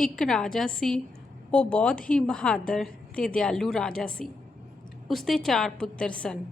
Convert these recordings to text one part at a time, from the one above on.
ਇੱਕ ਰਾਜਾ ਸੀ, ਉਹ ਬਹੁਤ ਹੀ ਬਹਾਦਰ ਤੇ ਦਿਆਲੂ ਰਾਜਾ ਸੀ। ਉਸਦੇ ਚਾਰ ਪੁੱਤਰ ਸਨ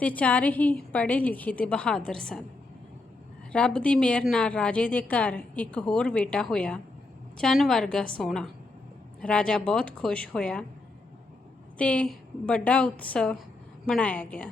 ਤੇ ਚਾਰੇ ਹੀ ਪੜ੍ਹੇ ਲਿਖੇ ਤੇ ਬਹਾਦਰ ਸਨ। ਰੱਬ ਦੀ ਮਿਹਰ ਨਾਲ ਰਾਜੇ ਦੇ ਘਰ ਇੱਕ ਹੋਰ ਬੇਟਾ ਹੋਇਆ, ਚੰਨ ਵਰਗਾ ਸੋਹਣਾ। ਰਾਜਾ ਬਹੁਤ ਖੁਸ਼ ਹੋਇਆ ਤੇ ਵੱਡਾ ਉਤਸਵ ਮਨਾਇਆ ਗਿਆ।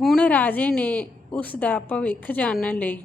ਹੁਣ ਰਾਜੇ ਨੇ ਉਸ ਦਾ ਭਵਿੱਖ ਜਾਣਨ ਲਈ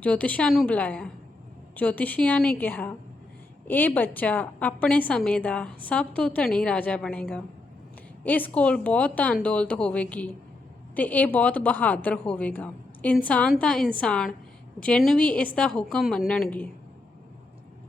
ਜੋਤਿਸ਼ਾਂ ਨੂੰ ਬੁਲਾਇਆ। ਜੋਤਿਸ਼ੀਆਂ ਨੇ ਕਿਹਾ, ਇਹ ਬੱਚਾ ਆਪਣੇ ਸਮੇਂ ਦਾ ਸਭ ਤੋਂ ਧਨੀ ਰਾਜਾ ਬਣੇਗਾ। ਇਸ ਕੋਲ ਬਹੁਤ ਧਨ ਦੌਲਤ ਹੋਵੇਗੀ ਤੇ ਇਹ ਬਹੁਤ ਬਹਾਦਰ ਹੋਵੇਗਾ। ਇਨਸਾਨ ਤਾਂ ਇਨਸਾਨ, ਜਿੰਨ ਵੀ ਇਸ ਦਾ ਹੁਕਮ ਮੰਨਣਗੇ।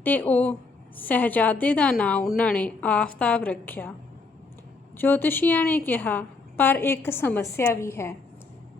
ਤੇ ਉਹ ਸਹਜਾਦੇ ਦਾ ਨਾਂ ਉਹਨਾਂ ਨੇ ਆਫਤਾਬ ਰੱਖਿਆ। ਜੋਤਿਸ਼ੀਆਂ ਨੇ ਕਿਹਾ, ਪਰ ਇੱਕ ਸਮੱਸਿਆ ਵੀ ਹੈ।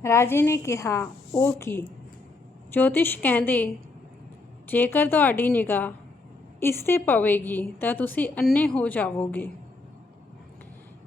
ਰਾਜੇ ਨੇ ਕਿਹਾ, ਉਹ ਕੀ? ਜੋਤਿਸ਼ ਕਹਿੰਦੇ ਜੇਕਰ ਤੁਹਾਡੀ ਨਿਗਾਹ ਇਸ ਤੇ ਪਵੇਗੀ ਤਾਂ ਤੁਸੀਂ ਅੰਨੇ ਹੋ ਜਾਵੋਗੇ।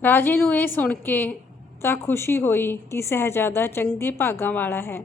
ਰਾਜੇ ਨੂੰ ਇਹ ਸੁਣ ਕੇ ਤਾਂ ਖੁਸ਼ੀ ਹੋਈ ਕਿ ਸਹਜਾਦਾ ਚੰਗੇ ਭਾਗਾਂ ਵਾਲਾ ਹੈ।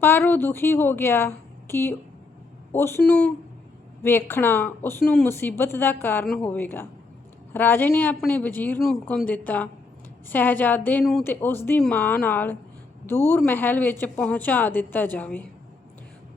ਪਰ ਉਹ ਦੁਖੀ ਹੋ ਗਿਆ ਕਿ ਉਸ ਨੂੰ ਵੇਖਣਾ ਉਸ ਨੂੰ ਮੁਸੀਬਤ ਦਾ ਕਾਰਨ ਹੋਵੇਗਾ। ਰਾਜੇ ਨੇ ਆਪਣੇ ਵਜ਼ੀਰ ਨੂੰ ਹੁਕਮ ਦਿੱਤਾ, ਸਹਜਾਦੇ ਨੂੰ ਤੇ ਉਸ ਦੀ ਮਾਂ ਨਾਲ ਦੂਰ ਮਹਿਲ ਵਿੱਚ ਪਹੁੰਚਾ ਦਿੱਤਾ ਜਾਵੇ।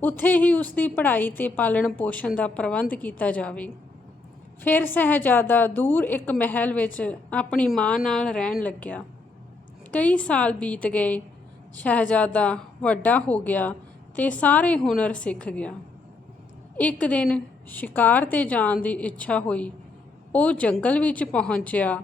ਉੱਥੇ ਹੀ ਉਸ ਦੀ ਪੜ੍ਹਾਈ ਤੇ ਪਾਲਣ ਪੋਸ਼ਣ ਦਾ ਪ੍ਰਬੰਧ ਕੀਤਾ ਜਾਵੇ। ਫਿਰ ਸਹਜਾਦਾ ਦੂਰ ਇੱਕ ਮਹਿਲ ਵਿੱਚ ਆਪਣੀ ਮਾਂ ਨਾਲ ਰਹਿਣ ਲੱਗਿਆ। ਕਈ ਸਾਲ ਬੀਤ ਗਏ, ਸ਼ਹਿਜ਼ਾਦਾ ਵੱਡਾ ਹੋ ਗਿਆ ਤੇ ਸਾਰੇ ਹੁਨਰ ਸਿੱਖ ਗਿਆ। ਇੱਕ ਦਿਨ ਸ਼ਿਕਾਰ ਤੇ ਜਾਣ ਦੀ ਇੱਛਾ ਹੋਈ। ਉਹ ਜੰਗਲ ਵਿੱਚ ਪਹੁੰਚਿਆ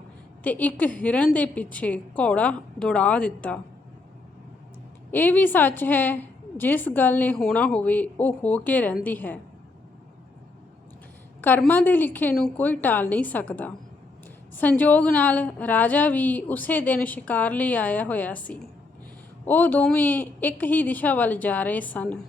ਤੇ ਇੱਕ ਹਿਰਨ ਦੇ ਪਿੱਛੇ ਘੋੜਾ ਦੌੜਾ ਦਿੱਤਾ। ਇਹ ਵੀ ਸੱਚ ਹੈ ਜਿਸ ਗੱਲ ਨੇ ਹੋਣਾ ਹੋਵੇ, ਉਹ ਹੋ ਕੇ ਰਹਿੰਦੀ ਹੈ। ਕਰਮਾਂ ਦੇ ਲਿਖੇ ਨੂੰ ਕੋਈ ਟਾਲ ਨਹੀਂ ਸਕਦਾ। ਸੰਜੋਗ ਨਾਲ ਰਾਜਾ ਵੀ ਉਸੇ ਦਿਨ ਸ਼ਿਕਾਰ ਲਈ ਆਇਆ ਹੋਇਆ ਸੀ। ਉਹ ਦੋਵੇਂ ਇੱਕ ਹੀ ਦਿਸ਼ਾ ਵੱਲ ਜਾ ਰਹੇ ਸਨ।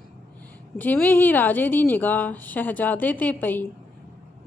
ਜਿਵੇਂ ਹੀ ਰਾਜੇ ਦੀ ਨਿਗਾਹ ਸ਼ਹਿਜ਼ਾਦੇ ਤੇ ਪਈ,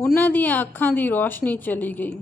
ਉਹਨਾਂ ਦੀਆਂ ਅੱਖਾਂ ਦੀ ਰੋਸ਼ਨੀ ਚਲੀ ਗਈ।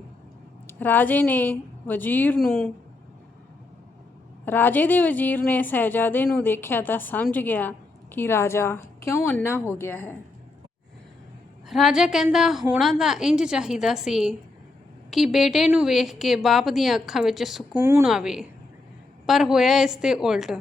ਰਾਜੇ ਨੇ ਵਜ਼ੀਰ ਨੂੰ ਰਾਜੇ ਦੇ ਵਜ਼ੀਰ ਨੇ ਸਹਿਜਾਦੇ ਨੂੰ ਦੇਖਿਆ ਤਾਂ ਸਮਝ ਗਿਆ ਕਿ ਰਾਜਾ ਕਿਉਂ ਅੰਨਾ ਹੋ ਗਿਆ ਹੈ। ਰਾਜਾ ਕਹਿੰਦਾ, ਹੋਣਾ ਤਾਂ ਇੰਜ ਚਾਹੀਦਾ ਸੀ ਕਿ ਬੇਟੇ ਨੂੰ ਵੇਖ ਕੇ ਬਾਪ ਦੀਆਂ ਅੱਖਾਂ ਵਿੱਚ ਸਕੂਨ ਆਵੇ, ਪਰ ਹੋਇਆ ਇਸ ਤੇ ਉਲਟ।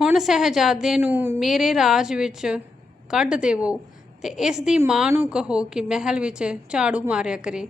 ਹੁਣ ਸਹਿਜਾਦੇ ਨੂੰ ਮੇਰੇ ਰਾਜ ਵਿੱਚ ਕੱਢ ਦੇਵੋ ਤੇ ਇਸ ਦੀ ਮਾਂ ਨੂੰ ਕਹੋ ਕਿ ਮਹਿਲ ਵਿੱਚ ਝਾੜੂ ਮਾਰਿਆ ਕਰੇ।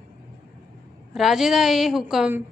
ਰਾਜੇ ਦਾ ਇਹ ਹੁਕਮ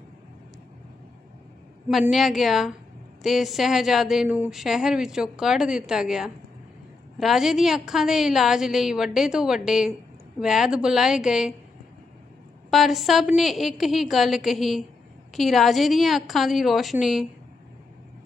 ਮੰਨਿਆ ਗਿਆ। ਤੇ ਸਹਿਜਾਦੇ ਨੂੰ ਸ਼ਹਿਰ ਵਿੱਚੋਂ ਕੱਢ ਦਿੱਤਾ ਗਿਆ। ਰਾਜੇ ਦੀਆਂ ਅੱਖਾਂ ਦੇ ਇਲਾਜ ਲਈ ਵੱਡੇ ਤੋਂ ਵੱਡੇ ਵੈਦ ਬੁਲਾਏ ਗਏ। ਪਰ ਸਭ ਨੇ ਇੱਕ ਹੀ ਗੱਲ ਕਹੀ ਕਿ ਰਾਜੇ ਦੀਆਂ ਅੱਖਾਂ ਦੀ ਰੋਸ਼ਨੀ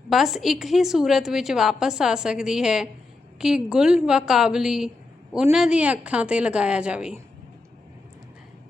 ਬਸ ਇੱਕ ਹੀ ਸੂਰਤ ਵਿੱਚ ਵਾਪਸ ਆ ਸਕਦੀ ਹੈ ਕਿ ਗੁਲ ਵਕਾਬਲੀ ਉਹਨਾਂ ਦੀਆਂ ਅੱਖਾਂ ਤੇ ਲਗਾਇਆ ਜਾਵੇ।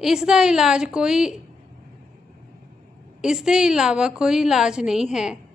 ਇਸ ਦਾ ਇਲਾਜ ਕੋਈ, ਇਸ ਦੇ ਇਲਾਵਾ ਕੋਈ ਇਲਾਜ ਨਹੀਂ ਹੈ।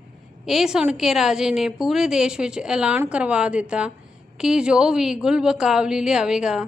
ਇਹ ਸੁਣ ਕੇ ਰਾਜੇ ਨੇ ਪੂਰੇ ਦੇਸ਼ ਵਿੱਚ ਐਲਾਨ ਕਰਵਾ ਦਿੱਤਾ ਕਿ ਜੋ ਵੀ ਗੁਲ ਬਕਾਵਲੀ ਲਿਆਵੇਗਾ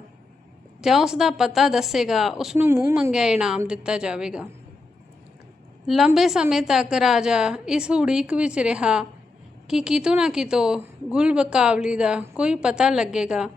ਜਾਂ ਉਸ ਦਾ ਪਤਾ ਦੱਸੇਗਾ, ਉਸ ਨੂੰ ਮੂੰਹ ਮੰਗਿਆ ਇਨਾਮ ਦਿੱਤਾ ਜਾਵੇਗਾ। ਲੰਬੇ ਸਮੇਂ ਤੱਕ ਰਾਜਾ ਇਸ ਉਡੀਕ ਵਿੱਚ ਰਿਹਾ ਕਿ ਕਿਤੋਂ ਨਾ ਕਿਤੋਂ ਗੁਲ ਬਕਾਵਲੀ ਦਾ ਕੋਈ ਪਤਾ ਲੱਗੇਗਾ,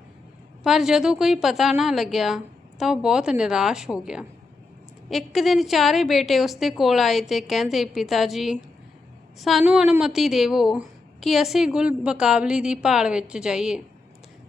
ਪਰ ਜਦੋਂ ਕੋਈ ਪਤਾ ਨਾ ਲੱਗਿਆ ਤਾਂ ਉਹ ਬਹੁਤ ਨਿਰਾਸ਼ ਹੋ ਗਿਆ। ਇੱਕ ਦਿਨ ਚਾਰੇ ਬੇਟੇ ਉਸ ਦੇ ਕੋਲ ਆਏ ਤੇ ਕਹਿੰਦੇ, ਪਿਤਾ ਜੀ ਸਾਨੂੰ ਅਨੁਮਤੀ ਦੇਵੋ ਕਿ ਅਸੀਂ ਗੁਲ ਬਕਾਵਲੀ ਦੀ ਭਾਲ ਵਿੱਚ ਜਾਈਏ।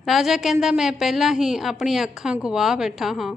ਰਾਜਾ ਕਹਿੰਦਾ, ਮੈਂ ਪਹਿਲਾਂ ਹੀ ਆਪਣੀਆਂ ਅੱਖਾਂ ਗਵਾ ਬੈਠਾ ਹਾਂ।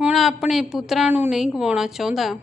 ਹੁਣ ਆਪਣੇ ਪੁੱਤਰਾਂ ਨੂੰ ਨਹੀਂ ਗਵਾਉਣਾ ਚਾਹੁੰਦਾ।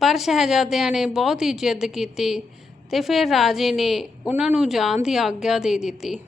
ਪਰ ਸ਼ਹਿਜ਼ਾਦਿਆਂ ਨੇ ਬਹੁਤ ਹੀ ਜਿੱਦ ਕੀਤੀ ਤੇ ਫਿਰ ਰਾਜੇ ਨੇ ਉਹਨਾਂ ਨੂੰ ਜਾਣ ਦੀ ਆਗਿਆ ਦੇ ਦਿੱਤੀ।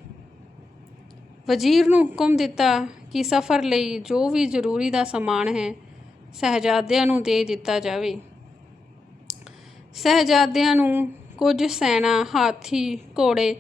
ਵਜ਼ੀਰ ਨੂੰ ਹੁਕਮ ਦਿੱਤਾ ਕਿ ਸਫ਼ਰ ਲਈ ਜੋ ਵੀ ਜ਼ਰੂਰੀ ਦਾ ਸਮਾਨ ਹੈ, ਸਹਜਾਦਿਆਂ ਨੂੰ ਦੇ ਦਿੱਤਾ ਜਾਵੇ। ਸਹਜਾਦਿਆਂ ਨੂੰ ਕੁਝ ਸੈਨਾ, ਹਾਥੀ, ਘੋੜੇ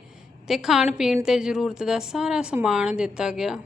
ਤੇ ਖਾਣ ਪੀਣ ਤੇ ਜ਼ਰੂਰਤ ਦਾ ਸਾਰਾ ਸਮਾਨ ਦਿੱਤਾ ਗਿਆ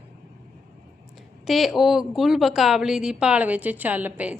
ਤੇ ਉਹ ਗੁਲ ਬਕਾਬਲੀ ਦੀ ਭਾਲ ਵਿੱਚ ਚੱਲ ਪਏ।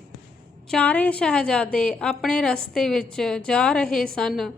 ਚਾਰੇ ਸ਼ਹਿਜ਼ਾਦੇ ਆਪਣੇ ਰਸਤੇ ਵਿੱਚ ਜਾ ਰਹੇ ਸਨ।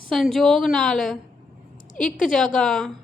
ਸੰਜੋਗ ਨਾਲ ਇੱਕ ਜਗ੍ਹਾ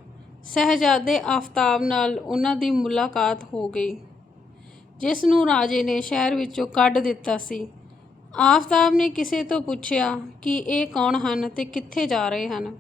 ਸਹਜਾਦੇ ਆਫਤਾਬ ਨਾਲ ਉਹਨਾਂ ਦੀ ਮੁਲਾਕਾਤ ਹੋ ਗਈ, ਜਿਸ ਨੂੰ ਰਾਜੇ ਨੇ ਸ਼ਹਿਰ ਵਿੱਚੋਂ ਕੱਢ ਦਿੱਤਾ ਸੀ। ਆਫਤਾਬ ਨੇ ਕਿਸੇ ਤੋਂ ਪੁੱਛਿਆ ਕਿ ਇਹ ਕੌਣ ਹਨ ਤੇ ਕਿੱਥੇ ਜਾ ਰਹੇ ਹਨ?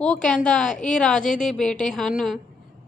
ਉਹ ਕਹਿੰਦਾ, ਇਹ ਰਾਜੇ ਦੇ ਬੇਟੇ ਹਨ।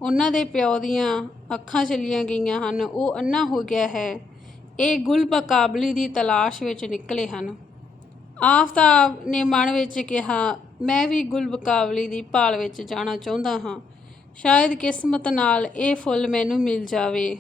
ਉਹਨਾਂ ਦੇ ਪਿਓ ਦੀਆਂ ਅੱਖਾਂ ਚਲੀਆਂ ਗਈਆਂ ਹਨ। ਉਹ ਅੰਨਾ ਹੋ ਗਿਆ ਹੈ। ਇਹ ਗੁਲ ਬਕਾਬਲੀ ਦੀ ਤਲਾਸ਼ ਵਿੱਚ ਨਿਕਲੇ ਹਨ। ਆਫਤਾਬ ਨੇ ਮਨ ਵਿੱਚ ਕਿਹਾ, ਮੈਂ ਵੀ ਗੁਲ ਬਕਾਬਲੀ ਦੀ ਭਾਲ ਵਿੱਚ ਜਾਣਾ ਚਾਹੁੰਦਾ ਹਾਂ। ਸ਼ਾਇਦ ਕਿਸਮਤ ਨਾਲ ਇਹ ਫੁੱਲ ਮੈਨੂੰ ਮਿਲ ਜਾਵੇ।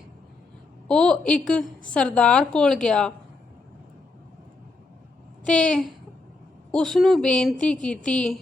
ਉਹ ਇੱਕ ਸਰਦਾਰ ਕੋਲ ਗਿਆ। ਅਤੇ ਉਸ ਨੂੰ ਬੇਨਤੀ ਕੀਤੀ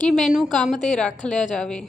ਕਿ ਮੈਨੂੰ ਕੰਮ ਤੇ ਰੱਖ ਲਿਆ ਜਾਵੇ।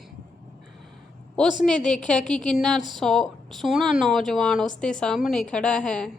ਉਸ ਨੇ ਦੇਖਿਆ ਕਿ ਕਿੰਨਾ ਸੋ- ਸੋਹਣਾ ਨੌਜਵਾਨ ਉਸ ਦੇ ਸਾਹਮਣੇ ਖੜਾ ਹੈ।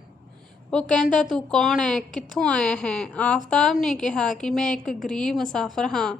ਉਹ ਕਹਿੰਦਾ, ਤੂੰ ਕੌਣ ਹੈ ਕਿੱਥੋਂ ਆਇਆ ਹੈ? ਆਫਤਾਬ ਨੇ ਕਿਹਾ ਕਿ ਮੈਂ ਇੱਕ ਗਰੀਬ ਮੁਸਾਫਰ ਹਾਂ।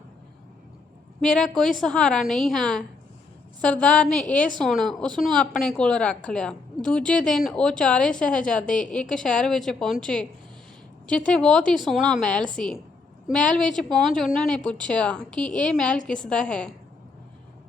ਮੇਰਾ ਕੋਈ ਸਹਾਰਾ ਨਹੀਂ ਹੈ। ਸਰਦਾਰ ਨੇ ਇਹ ਸੁਣ ਉਸ ਨੂੰ ਆਪਣੇ ਕੋਲ ਰੱਖ ਲਿਆ। ਦੂਜੇ ਦਿਨ ਉਹ ਚਾਰੇ ਸ਼ਹਿਜ਼ਾਦੇ ਇੱਕ ਸ਼ਹਿਰ ਵਿੱਚ ਪਹੁੰਚੇ। ਜਿੱਥੇ ਬਹੁਤ ਹੀ ਸੋਹਣਾ ਮਹਿਲ ਸੀ। ਮਹਿਲ ਵਿੱਚ ਪਹੁੰਚ ਉਹਨਾਂ ਨੇ ਪੁੱਛਿਆ ਕਿ ਇਹ ਮਹਿਲ ਕਿਸ ਦਾ ਹੈ?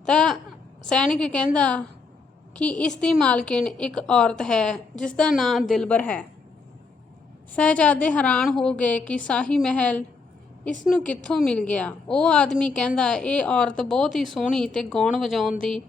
ਤਾਂ ਸੈਨਿਕ ਕਹਿੰਦਾ ਕਿ ਇਸ ਦੀ ਮਾਲਕਿਨ ਇੱਕ ਔਰਤ ਹੈ, ਜਿਸ ਦਾ ਨਾਮ ਦਿਲਬਰ ਹੈ। ਸਹਿਜਾਦੇ ਹੈਰਾਨ ਹੋ ਗਏ ਕਿ ਸ਼ਾਹੀ ਮਹਿਲ ਇਸ ਨੂੰ ਕਿੱਥੋਂ ਮਿਲ ਗਿਆ? ਉਹ ਆਦਮੀ ਕਹਿੰਦਾ, ਇਹ ਔਰਤ ਬਹੁਤ ਹੀ ਸੋਹਣੀ ਤੇ ਗਾਉਣ ਵਜਾਉਣ ਦੀ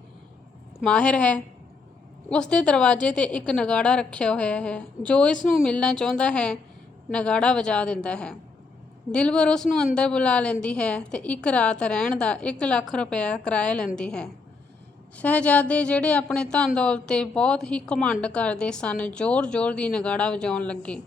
ਮਾਹਿਰ ਹੈ। ਉਸ ਦੇ ਦਰਵਾਜ਼ੇ ਤੇ ਇੱਕ ਨਗਾੜਾ ਰੱਖਿਆ ਹੋਇਆ ਹੈ, ਜੋ ਇਸ ਨੂੰ ਮਿਲਣਾ ਚਾਹੁੰਦਾ ਹੈ। ਨਗਾੜਾ ਵਜਾ ਦਿੰਦਾ ਹੈ। ਦਿਲਬਰ ਉਸ ਨੂੰ ਅੰਦਰ ਬੁਲਾ ਲੈਂਦੀ ਹੈ ਤੇ ਇੱਕ ਰਾਤ ਰਹਿਣ ਦਾ 1 ਲੱਖ ਰੁਪਏ ਕਿਰਾਇਆ ਲੈਂਦੀ ਹੈ। ਸ਼ਹਿਜ਼ਾਦੇ ਜਿਹੜੇ ਆਪਣੇ ਧਨ ਦੌਲਤ ਤੇ ਬਹੁਤ ਹੀ ਘਮੰਡ ਕਰਦੇ ਸਨ, ਜ਼ੋਰ-ਜ਼ੋਰ ਦੀ ਨਗਾੜਾ ਵਜਾਉਣ ਲੱਗੇ।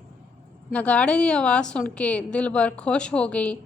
ਨਗਾੜੇ ਦੀ ਆਵਾਜ਼ ਸੁਣ ਕੇ ਦਿਲਬਰ ਖੁਸ਼ ਹੋ ਗਈ।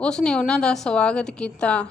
ਉਸ ਨੇ ਉਹਨਾਂ ਦਾ ਸਵਾਗਤ ਕੀਤਾ।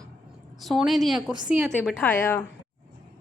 ਸੋਨੇ ਦੀਆਂ ਕੁਰਸੀਆਂ ਤੇ ਬਿਠਾਇਆ।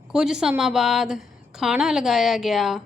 ਕੁਝ ਸਮਾਂ ਬਾਅਦ ਖਾਣਾ ਲਗਾਇਆ ਗਿਆ,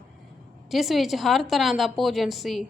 ਜਿਸ ਵਿੱਚ ਹਰ ਤਰ੍ਹਾਂ ਦਾ ਭੋਜਨ ਸੀ।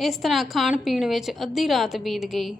ਇਸ ਤਰ੍ਹਾਂ ਖਾਣ ਪੀਣ ਵਿੱਚ ਅੱਧੀ ਰਾਤ ਬੀਤ ਗਈ।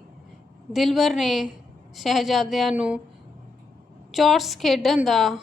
ਦਿਲਬਰ ਨੇ ਸ਼ਹਿਜ਼ਾਦਿਆਂ ਨੂੰ ਚੌਰਸ ਖੇਡਣ ਦਾ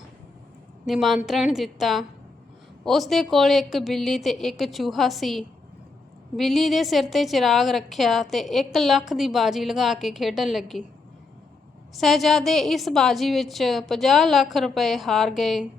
ਨਿਮੰਤਰਣ ਦਿੱਤਾ। ਉਸ ਦੇ ਕੋਲ ਇੱਕ ਬਿੱਲੀ ਤੇ ਇੱਕ ਚੂਹਾ ਸੀ। ਬਿੱਲੀ ਦੇ ਸਿਰ ਤੇ ਚਿਰਾਗ ਰੱਖਿਆ ਤੇ 1 ਲੱਖ ਦੀ ਬਾਜੀ ਲਗਾ ਕੇ ਖੇਡਣ ਲੱਗੀ। ਸਹਿਜਾਦੇ ਇਸ ਬਾਜੀ ਵਿੱਚ 50 ਲੱਖ ਰੁਪਏ ਹਾਰ ਗਏ।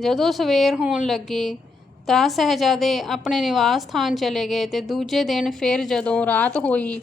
ਜਦੋਂ ਸਵੇਰ ਹੋਣ ਲੱਗੀ ਤਾਂ ਸਹਿਜਾਦੇ ਆਪਣੇ ਨਿਵਾਸ ਸਥਾਨ ਚਲੇ ਗਏ ਤੇ ਦੂਜੇ ਦਿਨ ਫਿਰ ਜਦੋਂ ਰਾਤ ਹੋਈ,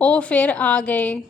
ਉਹ ਫਿਰ ਆ ਗਏ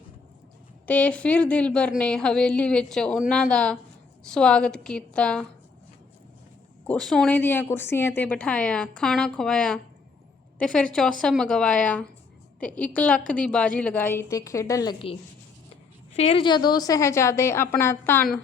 ਤੇ ਫਿਰ ਦਿਲਬਰ ਨੇ ਹਵੇਲੀ ਵਿੱਚ ਉਹਨਾਂ ਦਾ ਸਵਾਗਤ ਕੀਤਾ। ਸੋਨੇ ਦੀਆਂ ਕੁਰਸੀਆਂ ਤੇ ਬਿਠਾਇਆ, ਖਾਣਾ ਖਵਾਇਆ ਤੇ ਫਿਰ ਚੌਸਾ ਮੰਗਵਾਇਆ ਤੇ 1 ਲੱਖ ਦੀ ਬਾਜੀ ਲਗਾਈ ਤੇ ਖੇਡਣ ਲੱਗੀ। ਫਿਰ ਜਦੋਂ ਸਹਿਜਾਦੇ ਆਪਣਾ ਧਨ,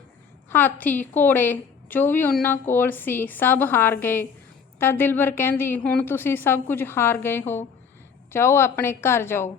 ਹਾਥੀ, ਘੋੜੇ ਜੋ ਵੀ ਉਹਨਾਂ ਕੋਲ ਸੀ, ਸਭ ਹਾਰ ਗਏ। ਤਾਂ ਦਿਲਬਰ ਕਹਿੰਦੀ, ਹੁਣ ਤੁਸੀਂ ਸਭ ਕੁਝ ਹਾਰ ਗਏ ਹੋ। ਜਾਓ, ਆਪਣੇ ਘਰ ਜਾਓ।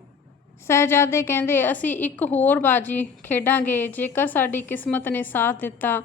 ਸਹਿਜਾਦੇ ਕਹਿੰਦੇ, ਅਸੀਂ ਇੱਕ ਹੋਰ ਬਾਜੀ ਖੇਡਾਂਗੇ। ਜੇਕਰ ਸਾਡੀ ਕਿਸਮਤ ਨੇ ਸਾਥ ਦਿੱਤਾ,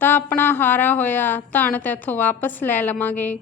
ਤਾਂ ਆਪਣਾ ਹਾਰਾ ਹੋਇਆ ਧਨ ਤੇਥੋਂ ਵਾਪਸ ਲੈ ਲਵਾਂਗੇ।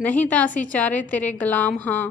ਨਹੀਂ ਤਾਂ ਅਸੀਂ ਚਾਰੇ ਤੇਰੇ ਗੁਲਾਮ ਹਾਂ।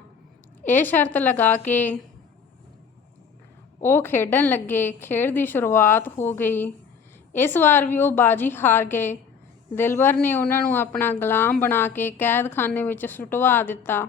ਇਹ ਸ਼ਰਤ ਲਗਾ ਕੇ ਉਹ ਖੇਡਣ ਲੱਗੇ। ਖੇਡ ਦੀ ਸ਼ੁਰੂਆਤ ਹੋ ਗਈ। ਇਸ ਵਾਰ ਵੀ ਉਹ ਬਾਜੀ ਹਾਰ ਗਏ। ਦਿਲਬਰ ਨੇ ਉਹਨਾਂ ਨੂੰ ਆਪਣਾ ਗੁਲਾਮ ਬਣਾ ਕੇ ਕੈਦਖਾਨੇ ਵਿੱਚ ਸੁਟਵਾ ਦਿੱਤਾ।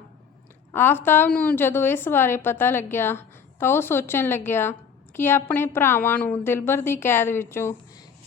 ਆਫਤਾਬ ਨੂੰ ਜਦੋਂ ਇਸ ਬਾਰੇ ਪਤਾ ਲੱਗਿਆ ਤਾਂ ਉਹ ਸੋਚਣ ਲੱਗਿਆ ਕਿ ਆਪਣੇ ਭਰਾਵਾਂ ਨੂੰ ਦਿਲਬਰ ਦੀ ਕੈਦ ਵਿੱਚੋਂ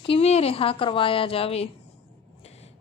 ਕਿਵੇਂ ਰਿਹਾ ਕਰਵਾਇਆ ਜਾਵੇ।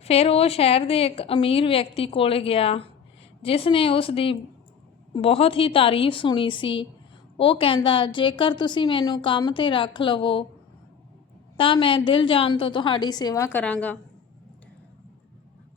ਫਿਰ ਉਹ ਸ਼ਹਿਰ ਦੇ ਇੱਕ ਅਮੀਰ ਵਿਅਕਤੀ ਕੋਲ ਗਿਆ, ਜਿਸ ਨੇ ਉਸ ਦੀ ਬਹੁਤ ਹੀ ਤਾਰੀਫ ਸੁਣੀ ਸੀ। ਉਹ ਕਹਿੰਦਾ, ਜੇਕਰ ਤੁਸੀਂ ਮੈਨੂੰ ਕੰਮ ਤੇ ਰੱਖ ਲਵੋ, ਤਾਂ ਮੈਂ ਦਿਲ ਜਾਨ ਤੋਂ ਤੁਹਾਡੀ ਸੇਵਾ ਕਰਾਂਗਾ।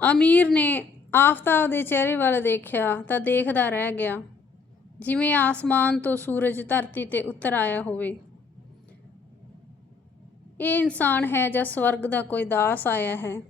ਅਮੀਰ ਨੇ ਆਫਤਾਬ ਦੇ ਚਿਹਰੇ ਵੱਲ ਦੇਖਿਆ ਤਾਂ ਦੇਖਦਾ ਰਹਿ ਗਿਆ, ਜਿਵੇਂ ਆਸਮਾਨ ਤੋਂ ਸੂਰਜ ਧਰਤੀ ਤੇ ਉਤਰ ਆਇਆ ਹੋਵੇ। ਇਹ ਇਨਸਾਨ ਹੈ ਜਾਂ ਸਵਰਗ ਦਾ ਕੋਈ ਦਾਸ ਆਇਆ ਹੈ?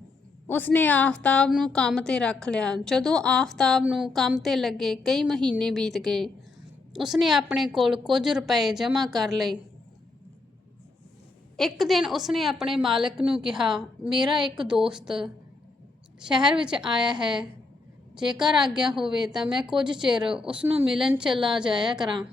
ਉਸਨੇ ਆਫਤਾਬ ਨੂੰ ਕੰਮ ਤੇ ਰੱਖ ਲਿਆ। ਜਦੋਂ ਆਫਤਾਬ ਨੂੰ ਕੰਮ ਤੇ ਲੱਗੇ, ਕਈ ਮਹੀਨੇ ਬੀਤ ਗਏ। ਉਸਨੇ ਆਪਣੇ ਕੋਲ ਕੁਝ ਰੁਪਏ ਜਮ੍ਹਾਂ ਕਰ ਲਏ। ਇੱਕ ਦਿਨ ਉਸਨੇ ਆਪਣੇ ਮਾਲਕ ਨੂੰ ਕਿਹਾ, ਮੇਰਾ ਇੱਕ ਦੋਸਤ ਸ਼ਹਿਰ ਵਿੱਚ ਆਇਆ ਹੈ। ਜੇਕਰ ਆਗਿਆ ਹੋਵੇ ਤਾਂ ਮੈਂ ਕੁਝ ਚਿਰ ਉਸ ਨੂੰ ਮਿਲਣ ਚਲਾ ਜਾਇਆ ਕਰਾਂ।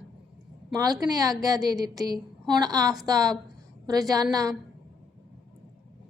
ਮਾਲਕ ਨੇ ਆਗਿਆ ਦੇ ਦਿੱਤੀ। ਹੁਣ ਆਫਤਾਬ, ਰੋਜ਼ਾਨਾ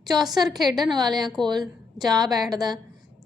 ਚੌਸਰ ਖੇਡਣ ਵਾਲਿਆਂ ਕੋਲ ਜਾ ਬੈਠਦਾ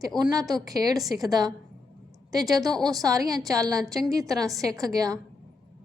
ਤੇ ਉਹਨਾਂ ਤੋਂ ਖੇਡ ਸਿੱਖਦਾ ਤੇ ਜਦੋਂ ਉਹ ਸਾਰੀਆਂ ਚਾਲਾਂ ਚੰਗੀ ਤਰ੍ਹਾਂ ਸਿੱਖ ਗਿਆ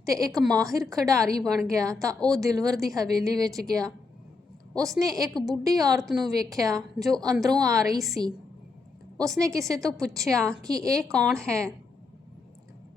ਤੇ ਇੱਕ ਮਾਹਿਰ ਖਿਡਾਰੀ ਬਣ ਗਿਆ ਤਾਂ ਉਹ ਦਿਲਵਰ ਦੀ ਹਵੇਲੀ ਵਿੱਚ ਗਿਆ। ਉਸਨੇ ਇੱਕ ਬੁੱਢੀ ਔਰਤ ਨੂੰ ਵੇਖਿਆ ਜੋ ਅੰਦਰੋਂ ਆ ਰਹੀ ਸੀ। ਉਸਨੇ ਕਿਸੇ ਤੋਂ ਪੁੱਛਿਆ ਕਿ ਇਹ ਕੌਣ ਹੈ?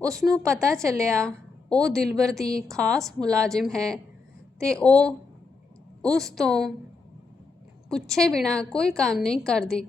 ਉਸ ਨੂੰ ਪਤਾ ਚੱਲਿਆ, ਉਹ ਦਿਲਬਰ ਦੀ ਖਾਸ ਮੁਲਾਜ਼ਮ ਹੈ ਤੇ ਉਹ ਉਸ ਤੋਂ ਪੁੱਛੇ ਬਿਨਾ ਕੋਈ ਕੰਮ ਨਹੀਂ ਕਰਦੀ।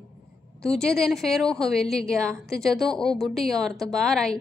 ਦੂਜੇ ਦਿਨ ਫਿਰ ਉਹ ਹਵੇਲੀ ਗਿਆ ਤੇ ਜਦੋਂ ਉਹ ਬੁੱਢੀ ਔਰਤ ਬਾਹਰ ਆਈ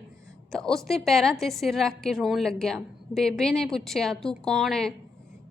ਤਾਂ ਉਸ ਦੇ ਪੈਰਾਂ ਤੇ ਸਿਰ ਰੱਖ ਕੇ ਰੋਣ ਲੱਗਿਆ। ਬੇਬੇ ਨੇ ਪੁੱਛਿਆ, ਤੂੰ ਕੌਣ ਹੈ?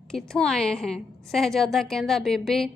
ਕਿੱਥੋਂ ਆਇਆ ਹੈ? ਸਹਿਜਾਦਾ ਕਹਿੰਦਾ, ਬੇਬੇ,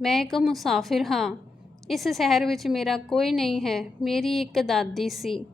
ਮੈਂ ਇੱਕ ਮੁਸਾਫਿਰ ਹਾਂ। ਇਸ ਸ਼ਹਿਰ ਵਿੱਚ ਮੇਰਾ ਕੋਈ ਨਹੀਂ ਹੈ, ਮੇਰੀ ਇੱਕ ਦਾਦੀ ਸੀ।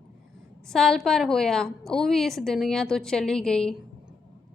ਸਾਲ ਭਰ ਹੋਇਆ, ਉਹ ਵੀ ਇਸ ਦੁਨੀਆ ਤੋਂ ਚਲੀ ਗਈ।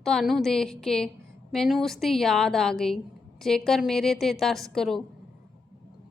ਤੁਹਾਨੂੰ ਦੇਖ ਕੇ ਮੈਨੂੰ ਉਸ ਦੀ ਯਾਦ ਆ ਗਈ। ਜੇਕਰ ਮੇਰੇ ਤੇ ਤਰਸ ਕਰੋ,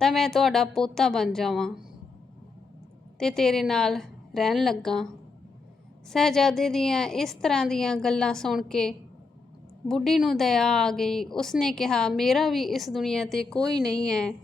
ਤਾਂ ਮੈਂ ਤੁਹਾਡਾ ਪੋਤਾ ਬਣ ਜਾਵਾਂ ਤੇ ਤੇਰੇ ਨਾਲ ਰਹਿਣ ਲੱਗਾ। ਸਹਿਜਾਦੇ ਦੀਆਂ ਇਸ ਤਰ੍ਹਾਂ ਦੀਆਂ ਗੱਲਾਂ ਸੁਣ ਕੇ ਬੁੱਢੀ ਨੂੰ ਦਇਆ ਆ ਗਈ। ਉਸਨੇ ਕਿਹਾ, ਮੇਰਾ ਵੀ ਇਸ ਦੁਨੀਆ ਤੇ ਕੋਈ ਨਹੀਂ ਹੈ।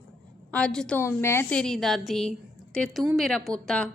ਅੱਜ ਤੋਂ ਮੈਂ ਤੇਰੀ ਦਾਦੀ ਤੇ ਤੂੰ ਮੇਰਾ ਪੋਤਾ।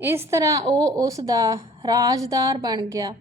ਇਸ ਤਰ੍ਹਾਂ ਉਹ ਉਸ ਦਾ ਰਾਜਦਾਰ ਬਣ ਗਿਆ।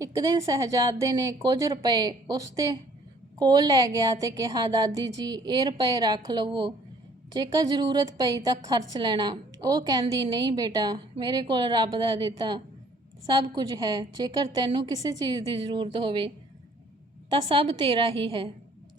ਇੱਕ ਦਿਨ ਸਹਿਜਾਦੇ ਨੇ ਕੁਝ ਰੁਪਏ ਉਸ ਦੇ ਕੋਲ ਲੈ ਗਿਆ ਤੇ ਕਿਹਾ, ਦਾਦੀ ਜੀ, ਇਹ ਰੁਪਏ ਰੱਖ ਲਵੋ। ਜੇਕਰ ਜ਼ਰੂਰਤ ਪਈ ਤਾਂ ਖਰਚ ਲੈਣਾ। ਉਹ ਕਹਿੰਦੀ, ਨਹੀਂ ਬੇਟਾ, ਮੇਰੇ ਕੋਲ ਰੱਬ ਦਾ ਦਿੱਤਾ ਸਭ ਕੁਝ ਹੈ। ਜੇਕਰ ਤੈਨੂੰ ਕਿਸੇ ਚੀਜ਼ ਦੀ ਜ਼ਰੂਰਤ ਹੋਵੇ ਤਾਂ ਸਭ ਤੇਰਾ ਹੀ ਹੈ।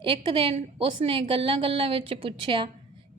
ਇੱਕ ਦਿਨ ਉਸਨੇ ਗੱਲਾਂ-ਗੱਲਾਂ ਵਿੱਚ ਪੁੱਛਿਆ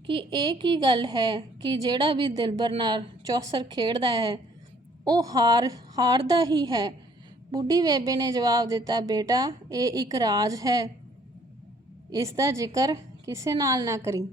ਕਿ ਇਹ ਕੀ ਗੱਲ ਹੈ ਕਿ ਜਿਹੜਾ ਵੀ ਦਿਲਬਰ ਨਾਲ ਚੌਸਰ ਖੇਡਦਾ ਹੈ, ਉਹ ਹਾਰ, ਹਾਰਦਾ ਹੀ ਹੈ। ਬੁੱਢੀ ਬੇਬੇ ਨੇ ਜਵਾਬ ਦਿੱਤਾ, ਬੇਟਾ, ਇਹ ਇੱਕ ਰਾਜ ਹੈ। ਇਸ ਦਾ ਜ਼ਿਕਰ ਕਿਸੇ ਨਾਲ ਨਾ ਕਰੀ।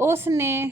ਉਸ ਨੇ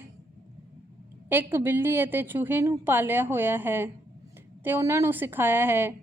ਇੱਕ ਬਿੱਲੀ ਅਤੇ ਚੂਹੇ ਨੂੰ ਪਾਲਿਆ ਹੋਇਆ ਹੈ ਤੇ ਉਹਨਾਂ ਨੂੰ ਸਿਖਾਇਆ ਹੈ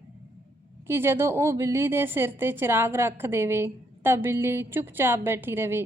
ਕਿ ਜਦੋਂ ਉਹ ਬਿੱਲੀ ਦੇ ਸਿਰ ਤੇ ਚਿਰਾਗ ਰੱਖ ਦੇਵੇ ਤਾਂ ਬਿੱਲੀ ਚੁੱਪਚਾਪ ਬੈਠੀ ਰਹੇ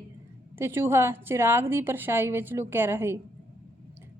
ਤੇ ਚੂਹਾ ਚਿਰਾਗ ਦੀ ਪਰਛਾਈ ਵਿੱਚ ਲੁਕਿਆ ਰਹੇ।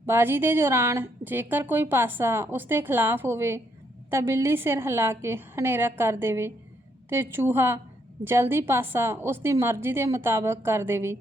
ਬਾਜੀ ਦੇ ਦੌਰਾਨ ਜੇਕਰ ਕੋਈ ਪਾਸਾ ਉਸ ਦੇ ਖਿਲਾਫ ਹੋਵੇ ਤਾਂ ਬਿੱਲੀ ਸਿਰ ਹਿਲਾ ਕੇ ਹਨੇਰਾ ਕਰ ਦੇਵੇ ਤੇ ਚੂਹਾ ਜਲਦੀ ਪਾਸਾ ਉਸ ਦੀ ਮਰਜ਼ੀ ਦੇ ਮੁਤਾਬਕ ਕਰ ਦੇਵੇ।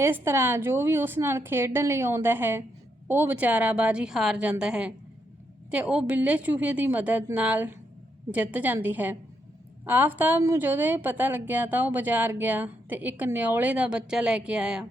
ਇਸ ਤਰ੍ਹਾਂ ਜੋ ਵੀ ਉਸ ਨਾਲ ਖੇਡਣ ਲਈ ਆਉਂਦਾ ਹੈ, ਉਹ ਵਿਚਾਰਾ ਬਾਜੀ ਹਾਰ ਜਾਂਦਾ ਹੈ ਤੇ ਉਹ ਬਿੱਲੇ ਚੂਹੇ ਦੀ ਮਦਦ ਨਾਲ ਜਿੱਤ ਜਾਂਦੀ ਹੈ। ਆਫਤਾਬ ਨੂੰ ਜਦੋਂ ਇਹ ਪਤਾ ਲੱਗਿਆ ਤਾਂ ਉਹ ਬਾਜ਼ਾਰ ਗਿਆ ਤੇ ਇੱਕ ਨਿਉਲੇ ਦਾ ਬੱਚਾ ਲੈ ਕੇ ਆਇਆ।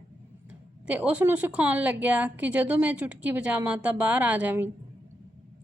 ਤੇ ਉਸ ਨੂੰ ਸਿਖਾਉਣ ਲੱਗਿਆ ਕਿ ਜਦੋਂ ਮੈਂ ਚੁਟਕੀ ਵਜਾਵਾਂ ਤਾਂ ਬਾਹਰ ਆ ਜਾਵੀਂ।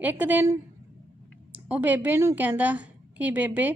ਇੱਕ ਦਿਨ ਉਹ ਬੇਬੇ ਨੂੰ ਕਹਿੰਦਾ ਕਿ ਬੇਬੇ,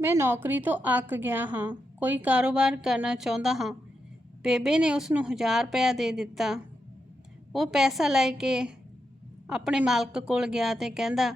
ਮੈਂ ਨੌਕਰੀ ਤੋਂ ਅੱਕ ਗਿਆ ਹਾਂ, ਕੋਈ ਕਾਰੋਬਾਰ ਕਰਨਾ ਚਾਹੁੰਦਾ ਹਾਂ। ਬੇਬੇ ਨੇ ਉਸ ਨੂੰ 1000 ਰੁਪਇਆ ਦੇ ਦਿੱਤਾ। ਉਹ ਪੈਸਾ ਲੈ ਕੇ ਆਪਣੇ ਮਾਲਕ ਕੋਲ ਗਿਆ ਤੇ ਕਹਿੰਦਾ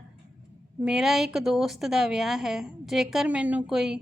ਮੇਰਾ ਇੱਕ ਦੋਸਤ ਦਾ ਵਿਆਹ ਹੈ। ਜੇਕਰ ਮੈਨੂੰ ਕੋਈ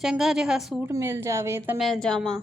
ਚੰਗਾ ਜਿਹਾ ਸੂਟ ਮਿਲ ਜਾਵੇ ਤਾਂ ਮੈਂ ਜਾਵਾਂ।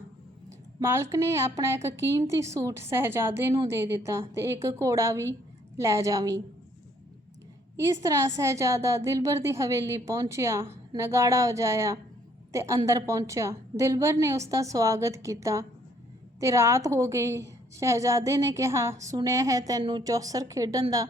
ਮਾਲਕ ਨੇ ਆਪਣਾ ਇੱਕ ਕੀਮਤੀ ਸੂਟ ਸਹਿਜਾਦੇ ਨੂੰ ਦੇ ਦਿੱਤਾ ਤੇ ਇੱਕ ਘੋੜਾ ਵੀ ਲੈ ਜਾਵੀਂ। ਇਸ ਤਰ੍ਹਾਂ ਸਹਿਜਾਦਾ ਦਿਲਬਰ ਦੀ ਹਵੇਲੀ ਪਹੁੰਚਿਆ, ਨਗਾੜਾ ਵਜਾਇਆ ਤੇ ਅੰਦਰ ਪਹੁੰਚਿਆ। ਦਿਲਬਰ ਨੇ ਉਸ ਦਾ ਸਵਾਗਤ ਕੀਤਾ ਤੇ ਰਾਤ ਹੋ ਗਈ। ਸ਼ਹਿਜ਼ਾਦੇ ਨੇ ਕਿਹਾ, ਸੁਣਿਆ ਹੈ ਤੈਨੂੰ ਚੌਸਰ ਖੇਡਣ ਦਾ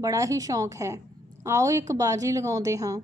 ਬੜਾ ਹੀ ਸ਼ੌਂਕ ਹੈ। ਆਓ ਇੱਕ ਬਾਜੀ ਲਗਾਉਂਦੇ ਹਾਂ।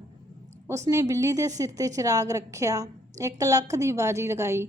ਉਸਨੇ ਬਿੱਲੀ ਦੇ ਸਿਰ ਤੇ ਚਿਰਾਗ ਰੱਖਿਆ। 1 ਲੱਖ ਦੀ ਬਾਜੀ ਲਗਾਈ।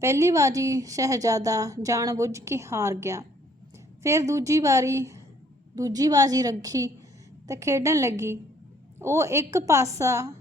ਪਹਿਲੀ ਬਾਜੀ ਸ਼ਹਿਜ਼ਾਦਾ ਜਾਣਬੁੱਝ ਕੇ ਹਾਰ ਗਿਆ। ਫਿਰ ਦੂਜੀ ਵਾਰੀ ਦੂਜੀ ਬਾਜੀ ਰੱਖੀ ਤੇ ਖੇਡਣ ਲੱਗੀ। ਉਹ ਇੱਕ ਪਾਸਾ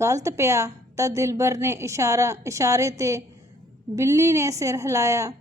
ਗਲਤ ਪਿਆ ਤਾਂ ਦਿਲਬਰ ਨੇ ਇਸ਼ਾਰਾ ਇਸ਼ਾਰੇ ਤੇ ਬਿੱਲੀ ਨੇ ਸਿਰ ਹਿਲਾਇਆ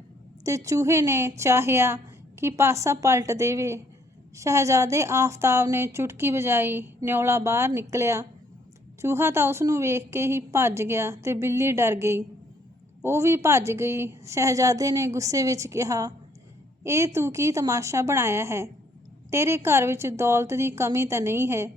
ਤੇ ਚੂਹੇ ਨੇ ਚਾਹਿਆ ਕਿ ਪਾਸਾ ਪਲਟ ਦੇਵੇ। ਸ਼ਹਿਜ਼ਾਦੇ ਆਫਤਾਬ ਨੇ ਚੁਟਕੀ ਵਜਾਈ, ਨਿਉਲਾ ਬਾਹਰ ਨਿਕਲਿਆ। ਚੂਹਾ ਤਾਂ ਉਸ ਨੂੰ ਵੇਖ ਕੇ ਹੀ ਭੱਜ ਗਿਆ ਤੇ ਬਿੱਲੀ ਡਰ ਗਈ। ਉਹ ਵੀ ਭੱਜ ਗਈ। ਸ਼ਹਿਜ਼ਾਦੇ ਨੇ ਗੁੱਸੇ ਵਿੱਚ ਕਿਹਾ, ਇਹ ਤੂੰ ਕੀ ਤਮਾਸ਼ਾ ਬਣਾਇਆ ਹੈ? ਤੇਰੇ ਘਰ ਵਿੱਚ ਦੌਲਤ ਦੀ ਕਮੀ ਤਾਂ ਨਹੀਂ ਹੈ।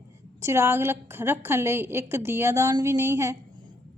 ਚਿਰਾਗ ਰੱਖਣ ਲਈ ਇੱਕ ਦੀਆਦਾਨ ਵੀ ਨਹੀਂ ਹੈ।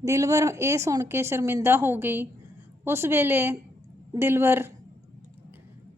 ਦਿਲਵਰ ਇਹ ਸੁਣ ਕੇ ਸ਼ਰਮਿੰਦਾ ਹੋ ਗਈ। ਉਸ ਵੇਲੇ ਦਿਲਵਰ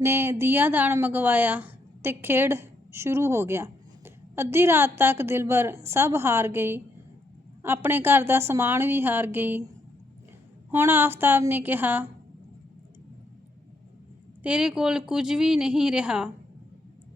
ਨੇ ਦੀਆਦਾਨ ਮੰਗਵਾਇਆ। ਤੇ ਖੇਡ ਸ਼ੁਰੂ ਹੋ ਗਿਆ। ਅੱਧੀ ਰਾਤ ਤੱਕ ਦਿਲਬਰ ਸਭ ਹਾਰ ਗਈ। ਆਪਣੇ ਘਰ ਦਾ ਸਮਾਨ ਵੀ ਹਾਰ ਗਈ। ਹੁਣ ਆਫਤਾਬ ਨੇ ਕਿਹਾ, ਤੇਰੇ ਕੋਲ ਕੁਝ ਵੀ ਨਹੀਂ ਰਿਹਾ।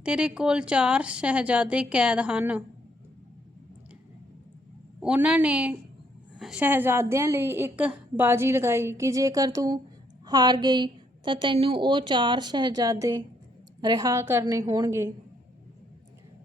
ਤੇਰੇ ਕੋਲ ਚਾਰ ਸ਼ਹਿਜ਼ਾਦੇ ਕੈਦ ਹਨ। ਉਹਨਾਂ ਨੇ ਸ਼ਹਿਜ਼ਾਦਿਆਂ ਲਈ ਇੱਕ ਬਾਜੀ ਲਗਾਈ ਕਿ ਜੇਕਰ ਤੂੰ ਹਾਰ ਗਈ ਤਾਂ ਤੈਨੂੰ ਉਹ ਚਾਰ ਸ਼ਹਿਜ਼ਾਦੇ ਰਿਹਾ ਕਰਨੇ ਹੋਣਗੇ।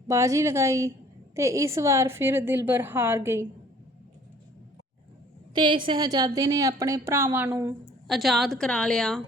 ਬਾਜੀ ਲਗਾਈ ਤੇ ਇਸ ਵਾਰ ਫਿਰ ਦਿਲਬਰ ਹਾਰ ਗਈ। ਤੇ ਸ਼ਹਿਜ਼ਾਦੇ ਨੇ ਆਪਣੇ ਭਰਾਵਾਂ ਨੂੰ ਆਜ਼ਾਦ ਕਰਾ ਲਿਆ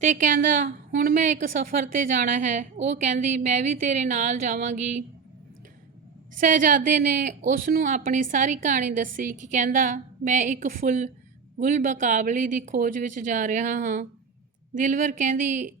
ਤੇ ਕਹਿੰਦਾ, ਹੁਣ ਮੈਂ ਇੱਕ ਸਫ਼ਰ ਤੇ ਜਾਣਾ ਹੈ। ਉਹ ਕਹਿੰਦੀ, ਮੈਂ ਵੀ ਤੇਰੇ ਨਾਲ ਜਾਵਾਂਗੀ। ਸ਼ਹਿਜ਼ਾਦੇ ਨੇ ਉਸ ਨੂੰ ਆਪਣੀ ਸਾਰੀ ਕਹਾਣੀ ਦੱਸੀ ਕਿ ਕਹਿੰਦਾ, ਮੈਂ ਇੱਕ ਫੁੱਲ ਗੁਲ ਬਕਾਬਲੀ ਦੀ ਖੋਜ ਵਿੱਚ ਜਾ ਰਿਹਾ ਹਾਂ। ਦਿਲਵਰ ਕਹਿੰਦੀ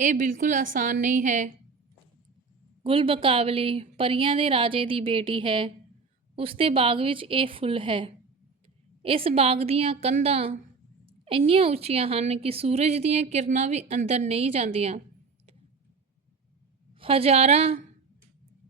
ਇਹ ਬਿਲਕੁਲ ਆਸਾਨ ਨਹੀਂ ਹੈ। ਗੁਲ ਬਕਾਬਲੀ ਪਰੀਆਂ ਦੇ ਰਾਜੇ ਦੀ ਬੇਟੀ ਹੈ। ਉਸਦੇ ਬਾਗ ਵਿੱਚ ਇਹ ਫੁੱਲ ਹੈ। ਇਸ ਬਾਗ ਦੀਆਂ ਕੰਧਾਂ ਇੰਨੀਆਂ ਉੱਚੀਆਂ ਹਨ ਕਿ ਸੂਰਜ ਦੀਆਂ ਕਿਰਨਾਂ ਵੀ ਅੰਦਰ ਨਹੀਂ ਜਾਂਦੀਆਂ। ਹਜ਼ਾਰਾਂ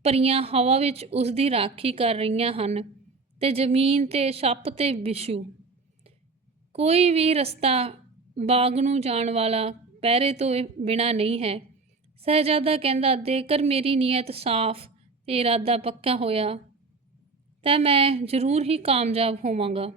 ਪਰੀਆਂ ਹਵਾ ਵਿੱਚ ਉਸ ਦੀ ਰਾਖੀ ਕਰ ਰਹੀਆਂ ਹਨ ਤੇ ਜ਼ਮੀਨ ਤੇ ਛੱਪ ਤੇ ਵਿਸ਼ੂ ਕੋਈ ਵੀ ਰਸਤਾ ਬਾਗ ਨੂੰ ਜਾਣ ਵਾਲਾ ਪਹਿਰੇ ਤੋਂ ਬਿਨਾ ਨਹੀਂ ਹੈ। ਸਹਿਜਾਦਾ ਕਹਿੰਦਾ ਜੇਕਰ ਮੇਰੀ ਨੀਅਤ ਸਾਫ਼ ਤੇ ਇਰਾਦਾ ਪੱਕਾ ਹੋਇਆ ਤਾਂ ਮੈਂ ਜ਼ਰੂਰ ਹੀ ਕਾਮਯਾਬ ਹੋਵਾਂਗਾ।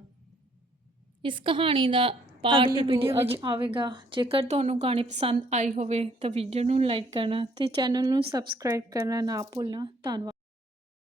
ਇਸ ਕਹਾਣੀ ਦਾ ਪਾਰਟ ਅਗਲੀ 2 ਵੀਡੀਓ ਵਿੱਚ ਆਵੇਗਾ। ਜੇਕਰ ਤੁਹਾਨੂੰ ਕਹਾਣੀ ਪਸੰਦ ਆਈ ਹੋਵੇ ਤਾਂ ਵੀਡੀਓ ਨੂੰ ਲਾਈਕ ਕਰਨਾ ਤੇ ਚੈਨਲ ਨੂੰ ਸਬਸਕ੍ਰਾਈਬ ਕਰਨਾ ਨਾ ਭੁੱਲਣਾ। ਧੰਨਵਾਦ।